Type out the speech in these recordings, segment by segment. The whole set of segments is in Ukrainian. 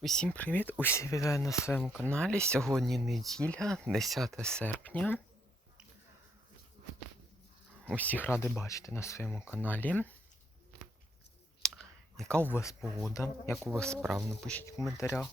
Усім привіт! Усі вітаю на своєму каналі. Сьогодні неділя, 10 серпня. Усіх радий бачити на своєму каналі. Яка у вас погода? Як у вас справа? Напишіть в коментарях.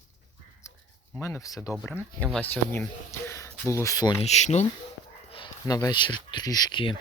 У мене все добре. І у нас сьогодні було сонячно. На вечір трішки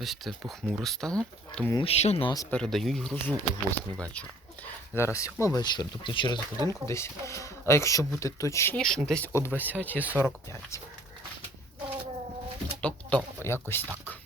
бачите, похмуро стало, тому що нас передають грозу о 8 вечора. Зараз 7 вечір, тобто через годинку десь. А якщо бути точнішим, десь о 20.45. Тобто, якось так.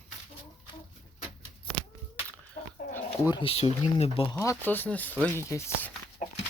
Кури сьогодні небагато знесли яєць.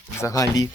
Взагалі.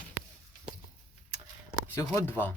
Всього два.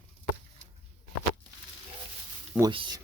Ось.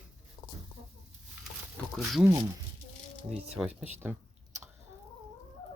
Покажу вам. Дивіться, ось, бачите?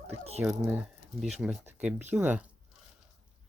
Такі одне більш менш таке біле,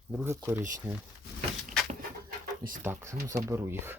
друге коричневе. Ось так, ну заберу їх,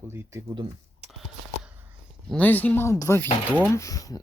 коли йти буду. Ну, я знімав два відео,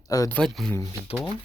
е, два дні відео,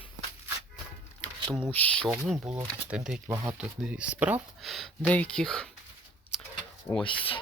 тому що ну, було деякі багато справ деяких. Ось.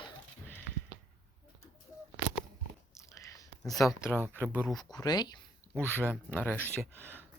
Завтра приберу в курей уже нарешті.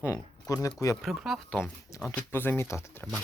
Ну, курнику я прибрав то, а тут позамітати треба.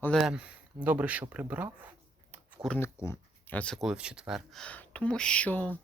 Але добре, що прибрав в курнику. А це коли в четвер. Тому що.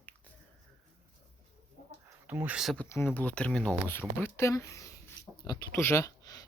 Тому що все потрібно було терміново зробити. А тут уже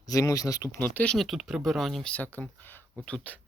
займусь наступного тижня тут прибиранням всяким. Отут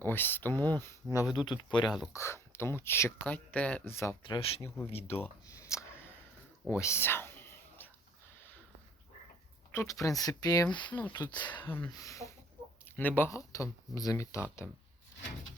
ось тому наведу тут порядок. Тому чекайте завтрашнього відео. Ось. Тут, в принципі, ну тут ем, небагато замітати.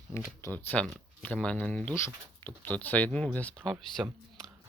Ну, Тобто це для мене не дуже. Тобто це ну, я справлюся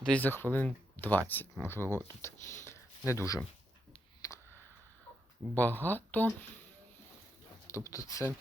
десь за хвилин 20, можливо, тут не дуже багато. Тобто це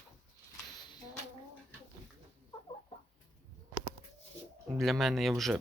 для мене я вже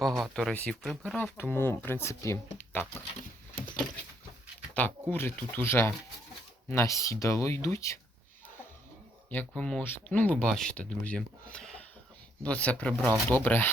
багато разів прибирав, тому, в принципі, так. Так, кури тут уже на сідало йдуть. Як ви можете. Ну, ви бачите, друзі. Оце прибрав добре.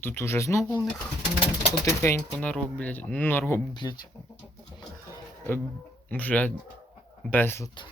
Тут уже знову у них потихеньку нароблять. нароблять. Е, Вже безлад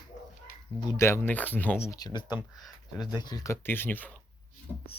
буде в них знову через там через декілька тижнів.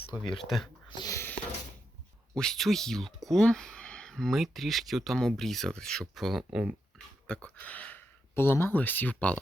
Повірте. Ось цю гілку ми трішки там обрізали, щоб е, так поламалась і впала.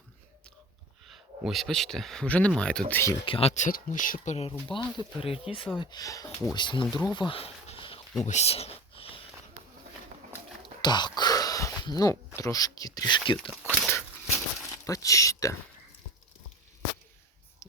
Ось, бачите, вже немає тут гілки. А це тому що перерубали, перерізали. Ось на дрова. Ось. Так. Ну, трошки, трішки так от. Бачите.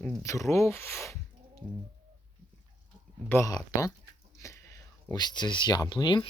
Дров багато. Ось це з яблуні.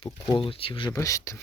Поколоті вже, бачите,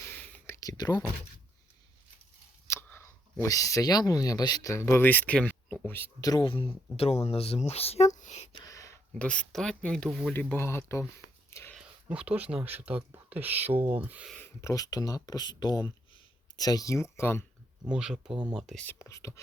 такі дрова. Ось це яблуня, бачите, листки. Ось дров, дрова на зиму є. Достатньо і доволі багато. Ну хто ж знав, що так буде, що просто-напросто ця гілка може поламатися. Просто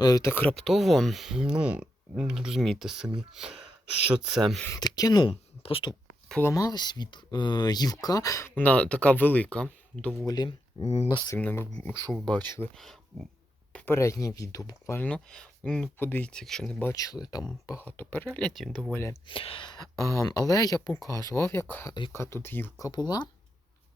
е, так раптово, ну, розумієте самі, що це таке, ну, просто поламалась від е, гілка, вона така велика, доволі масивна, якщо ви бачили. Попереднє відео буквально. Ну, подивіться, якщо не бачили, там багато переглядів доволі. А, але я показував, як, яка тут гілка була.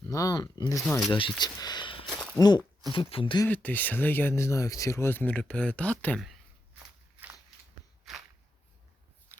На, не знаю навіть. Ну, ви подивитесь, але я не знаю, як ці розміри передати.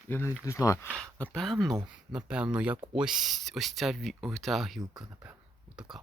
Я навіть не знаю. Напевно, напевно, як ось ось ця, ось ця гілка, напевно. Отака.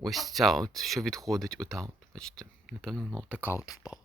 Ось ця, от, що відходить, ота, от, бачите, напевно, вона така от впала.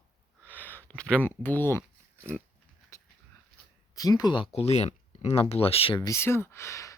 Тут прям було. Тінь була, коли вона була ще висіла,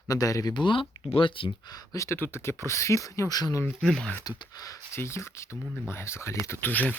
на дереві була, була тінь. Бачите, тут таке просвітлення вже ну, немає тут цієї гілки, тому немає взагалі. Тут уже.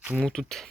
Тому тут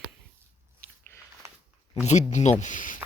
видно.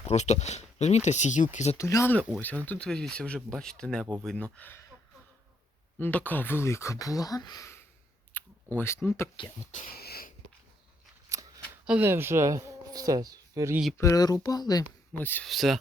Просто, розумієте, ці гілки затуляли ось, а тут ось вже, бачите, небо видно. Ну, така велика була. Ось, ну таке от. Але вже все, її перерубали. Ось все.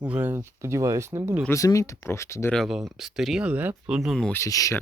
Уже, сподіваюсь, не буду розуміти, просто дерева старі, але плодоносять ще.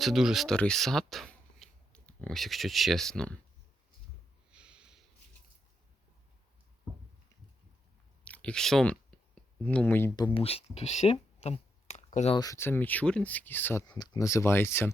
Це дуже старий сад. Ось якщо чесно. Якщо ну, мої бабусі дідусі там казали, що це Мічуринський сад називається.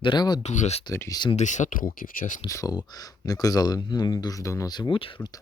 Дерева дуже старі, 70 років, чесне слово. Вони казали, ну не дуже давно живуть. Тут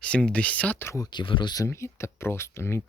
70 років, ви розумієте? Просто мій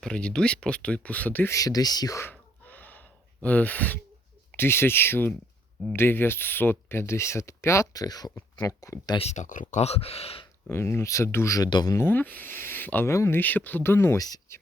прадідусь просто і посадив ще десь їх е, в 1955 ну, десь так роках. Ну, це дуже давно, але вони ще плодоносять.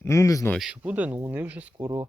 Ну, не знаю, що буде, але вони вже скоро.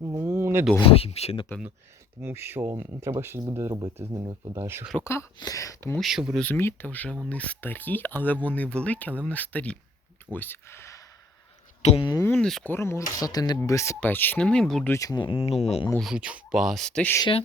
Ну, недовго їм ще, напевно. Тому що треба щось буде робити з ними в подальших роках. Тому що, ви розумієте, вже вони старі, але вони великі, але вони старі. Ось. Тому не скоро можуть стати небезпечними, будуть, ну, можуть впасти ще.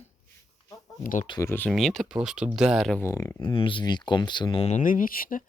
От ви розумієте, просто дерево з віком все одно воно не вічне.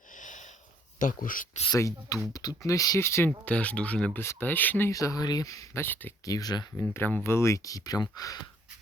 Також цей дуб тут насівся, він теж дуже небезпечний взагалі. Бачите, який вже він прям великий, прям.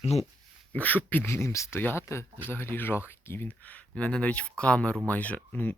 Ну, якщо під ним стояти, взагалі жах, який він. Він в мене навіть в камеру майже, ну,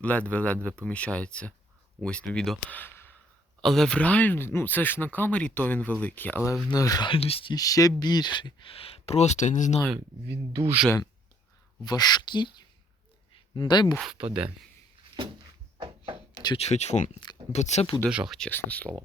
ледве-ледве поміщається. Ось на відео. Але в реальності, ну це ж на камері, то він великий, але в реальності ще більший. Просто я не знаю, він дуже важкий. Не дай Бог впаде. Чуть-чуть фу. Бо це буде жах, чесне слово.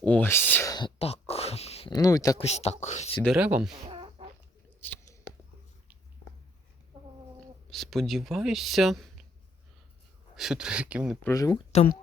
Ось так. Ну і так ось так. Ці дерева. Сподіваюся, що трохи вони проживуть там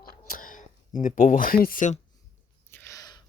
і не поваляться.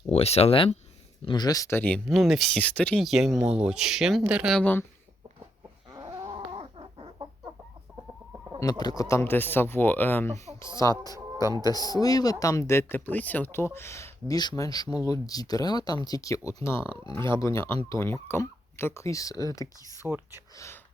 Ось, але вже старі. Ну, не всі старі, є й молодші дерева. Наприклад, там, де саво, ем, сад, там, де сливи, там, де теплиця, то більш-менш молоді дерева. Там тільки одна яблуня Антонівка, такий, е, такий сорт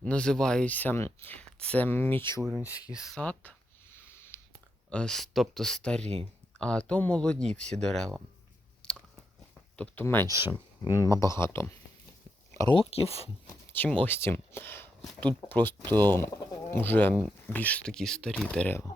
називається. Це Мічуринський сад. Е, Тобто старі. А то молоді всі дерева. Тобто менше набагато років, чим ось цим. Тут просто вже більш такі старі дерева.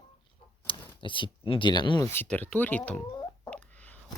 На цій, ну, діля, ну, на цій території там.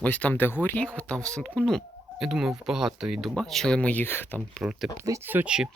Ось там, де горіх, там в садку, ну, я думаю, багато і бачили моїх там про теплицю чи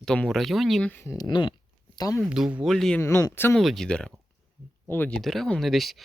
в тому районі. Ну, там доволі. Ну, це молоді дерева. Молоді дерева, вони десь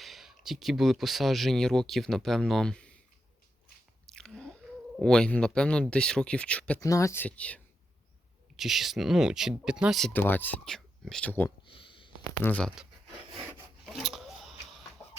тільки були посаджені років, напевно. Ой, напевно, десь років 15. Чи 16, ну, чи 15-20 всього назад.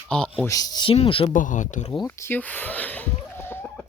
А ось цим уже багато років.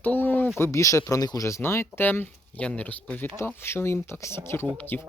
То ви більше про них уже знаєте. Я не розповідав, що їм так стільки років.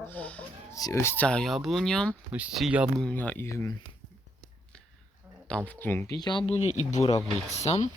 Ось ця яблуня, ось ці яблуня і там в клумбі яблуня і буравиця.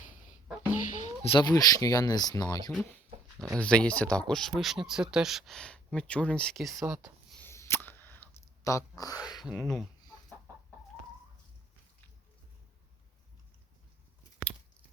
За вишню я не знаю. Здається, також вишня це теж Мичуринський сад. Так, ну.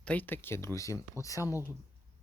Та й таке, друзі. Оця молод...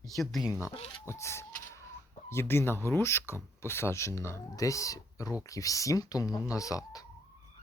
єдина. Оць... Єдина грушка посаджена десь років сім тому назад.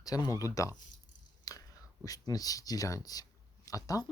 Це молода. Ось на цій ділянці. А там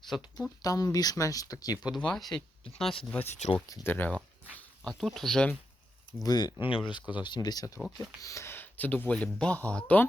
садку там більш-менш такі по 20, 15-20 років дерева. А тут вже, ви, ну, я вже сказав, 70 років. Це доволі багато.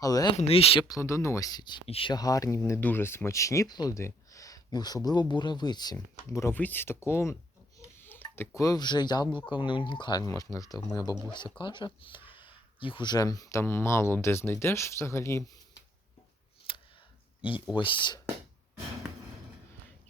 Але вони ще плодоносять. І ще гарні, вони дуже смачні плоди. І особливо буравиці. Буравиці такого, такої вже яблука вони унікальні, можна сказати, моя бабуся каже. Їх вже там мало де знайдеш взагалі. І ось.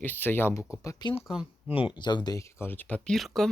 Ось це яблуко папінка. Ну, як деякі кажуть, папірка.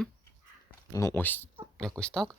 Ну, ось якось так.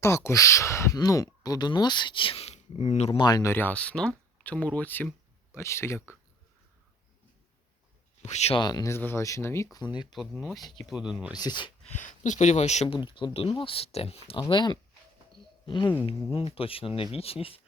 Також, ну, плодоносить нормально рясно в цьому році. Бачите, як Хоча, незважаючи на вік, вони плодоносять і плодоносять. Ну, сподіваюся, що будуть плодоносити, але ну, ну, точно не вічність.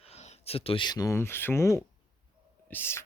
Це точно. Всьому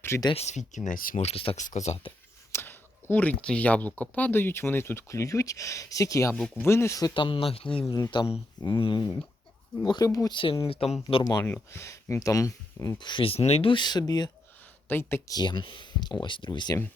прийде свій кінець, можна так сказати. Кури яблука падають, вони тут клюють. Скільки яблук винесли там на там грибуться, вони там нормально. Там щось знайдуть собі. Та й таке. Ось, друзі.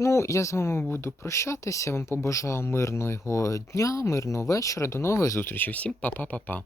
Ну, я з вами буду прощатися. Вам побажаю мирного дня, мирного вечора. До нових зустрічей. Всім па-па-па-па.